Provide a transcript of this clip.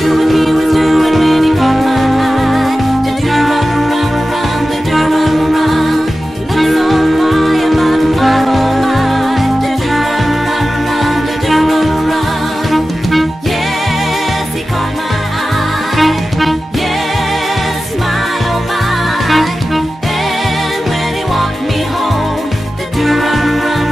you.